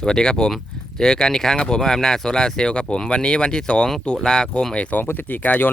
สวัสดีครับผม เจอกันอีกครั้งครับผมอำนาจโซลาเซลล์ครับผม วันนี้วันที่ 2 ตุลาคมไอ้2พฤศจิกายน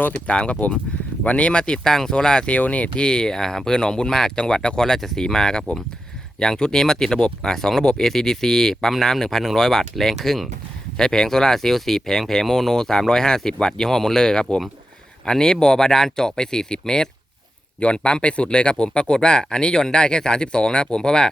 2513ครับผม วันนี้มาติดตั้งโซลาเซลล์นี่ที่อำเภอหนองบุญมากจังหวัดนครราชสีมาครับผม อย่างชุดนี้มาติดระบบอ่สองระบบ ACDC ปั๊มน้ำ1,100 วัตต์แรงครึ่ง ใช้แผงโซลาเซลล์4แผงแผงโมโน 350 วัตต์ยี่ห้อมอลเลอร์ครับผม อันนี้บ่อบาดาลเจาะไป 40 เมตรหย่อนปั๊มไปสุดเลยครับผม ปรากฏว่าอันนี้หย่อนได้แค่ 32 นะครับผมเพราะว่า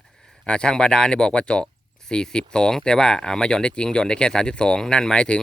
อ่าช่างบาดาลเนี่ยบอกว่าเจาะ 42 แต่ว่าอ่ามาหย่อนได้จริงหย่อนได้แค่ 32 นั่นหมายถึง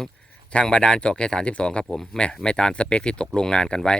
ช่างบาดาลเจาะแค่ 32 ครับผมแม่ไม่ตามสเปคที่ตกลงงานกันไว้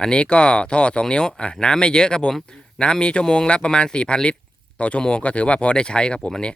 อันนี้ก็ท่อ 2 นิ้วอะน้ำไม่เยอะครับผม น้ำมีชั่วโมงละประมาณ 4,000 ลิตร ต่อชั่วโมงก็ถือว่าพอได้ใช้ครับผมอันนี้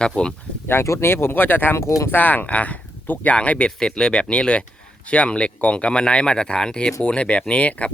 ครับผมอย่างชุดนี้ผมก็จะทำโครงสร้างอะทุกอย่างให้เบ็ดเสร็จเลยแบบนี้เลย เชื่อมเหล็กกล่องกำมะไนท์มาตรฐานเทปูนให้แบบนี้ครับ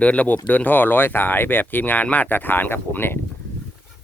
เดินระบบเดินท่อร้อยสายแบบทีมงานมาตรฐานครับผมเนี่ย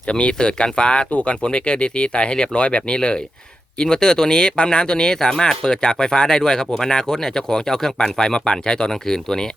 จะมีเสิร์ชกันฟ้าตู้กันฝนเบเกอร์ดีซีใส่ให้เรียบร้อยแบบนี้เลยอินเวอร์เตอร์ตัวนี้ปั๊มน้ำตัวนี้สามารถเปิดจากไฟฟ้าได้ด้วยครับผมอนาคตเนี่ยเจ้าของจะเอาเครื่องปั่นไฟมาปั่นใช้ตอนกลางคืนตัวนี้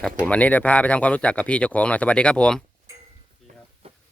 ครับผมอันนี้เดี๋ยวพาไปทำความรู้จักกับพี่เจ้าของหน่อยสวัสดีครับผม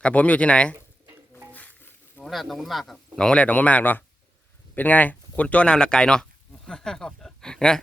ครับผมอยู่ที่ไหนน้องแรดน้องมันมากครับหนองแรดหนองมะมากเนาะเป็นไงคนเจ้าน้ำละไก่เนาะนะ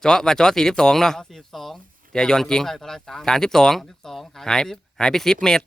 เจาะว่าเจาะสี่สิบสองเนาะร้อยสี่สิบสอง แต่ยนต์จริงเท่าไหร่สามสามสิบสองสามสิบสองหายสิบหายไปสิบเมตร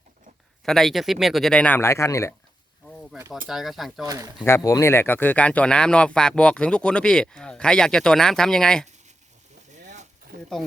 ถ้าได้อีกสิบเมตรก็จะได้น้ำหลายคันนี่แหละโอ้แม่พอใจก็ช่างจอเนี่ยแหละครับผมนี่แหละก็คือการเจาะน้ำเนาะฝากบอกถึงทุกคนนะพี่ใช่ใครอยากจะเจาะน้ำทำยังไง คือต้อง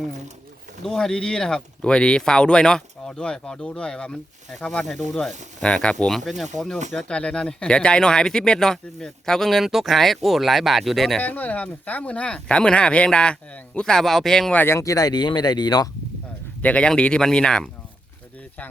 ดูให้ดีๆนะครับ ด้วยดีเฝ้าด้วยเนาะ ฟอด้วยฟอดูด้วยว่ามันให้ข้าวัดให้ดูด้วย อ่าครับผมเป็นอย่างผมอยู่เสียใจเลยนะนี่เสียใจเนาะหายไปสิบเมตรเนาะสิบเมตรเท่ากับเงินตกหายโอ้หลายบาทอยู่เด่นเนี่ยแพงด้วยนะครับสามหมื่นห้าสามหมื่นห้าแพงดาแพงอุตส่าห์ว่าเอาแพงว่ายังจะได้ดีไม่ได้ดีเนาะใช่แต่ก็ยังดีที่มันมีน้ำเอาพอดีช่าง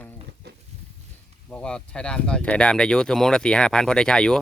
บอกว่าใช้ด้านได้อยู่ใช้ได้ได้อยู่ชั่วโมงละสี่ห้าพันพอได้ใช้อยู่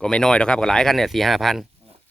ก็ไม่น้อยหรอกครับก็หลายคันเนี่ยสี่ห้าพัน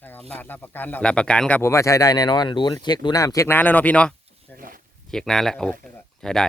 ช่างอำนาจรับประกันแล้วรับประกันครับผมว่าใช้ได้แน่นอนดูเช็คดูน้ำเช็คนานแล้วเนาะพี่เนาะเช็คแล้วเช็คนานแล้วโอ้เช็คแล้วใช้ได้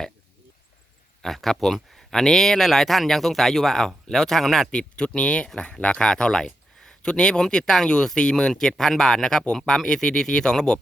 อะครับผม อันนี้หลาย ๆ ท่านยังสงสัยอยู่ว่าเอ้าแล้วช่างอำนาจติดชุดนี้นะราคาเท่าไหร่ ชุดนี้ผมติดตั้งอยู่ 47,000 บาทนะครับผมปั๊ม ACDC สองระบบ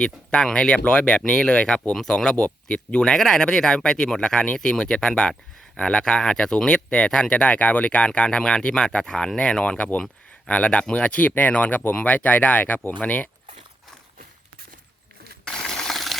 ติดตั้งให้เรียบร้อยแบบนี้เลยครับผมสองระบบติดอยู่ไหนก็ได้นะประเทศไทยไปติดหมดราคานี้ 47,000 บาทอ่าราคาอาจจะสูงนิด แต่ท่านจะได้การบริการการทำงานที่มาตรฐานแน่นอนครับผมอ่าระดับมืออาชีพแน่นอนครับผมไว้ใจได้ครับผมอันนี้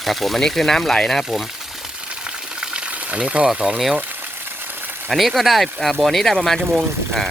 ครับผมอันนี้คือน้ำไหลนะครับผม อันนี้ท่อสองนิ้ว อันนี้ก็ได้บ่อนี้ได้ประมาณชั่วโมงอ่า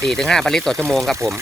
สี่ถึงห้าลิตรต่อชั่วโมงครับผม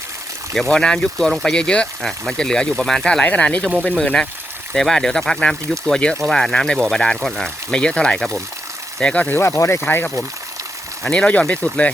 เดี๋ยวพอน้ำยุบตัวลงไปเยอะๆอะมันจะเหลืออยู่ประมาณถ้าไหลขนาดนี้ชั่วโมงเป็นหมื่นนะแต่ว่าเดี๋ยวถ้าพักน้ำจะยุบตัวเยอะเพราะว่าน้ำในบ่อบาดาลก็อ่าไม่เยอะเท่าไหร่ครับผม แต่ก็ถือว่าพอได้ใช้ครับผม อันนี้เราหย่อนไปสุดเลย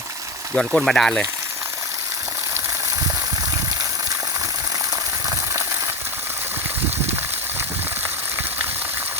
หย่อนก้นบาดาลเลย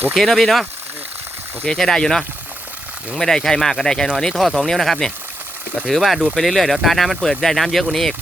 โอเคเนอะพี่เนาะโอเคใช้ได้อยู่เนาะ ถึงไม่ได้ใช้มากก็ได้ใช้น้อยนนี่ท่อสองนิ้วนะครับเนี่ยก็ถือว่าดูดไปเรื่อยๆเดี๋ยวตาน้ำมันเปิดได้น้ำเยอะกว่านี้อีก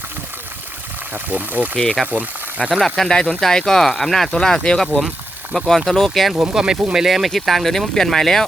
ครับผมโอเคครับผมอ่าสำหรับท่านใดสนใจก็อำนาจโซล่าเซลล์ครับผมเมื่อก่อนสโลแกนผมก็ไม่พุ่งไม่แรงไม่คิดตังค์เดี๋ยวนี้ผมเปลี่ยนใหม่แล้ว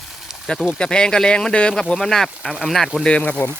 จะถูกจะแพงก็แรงเหมือนเดิมครับผมอำนาจอำอำนาจคนเดิมครับผม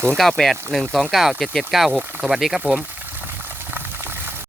098 129 7796 สวัสดีครับผม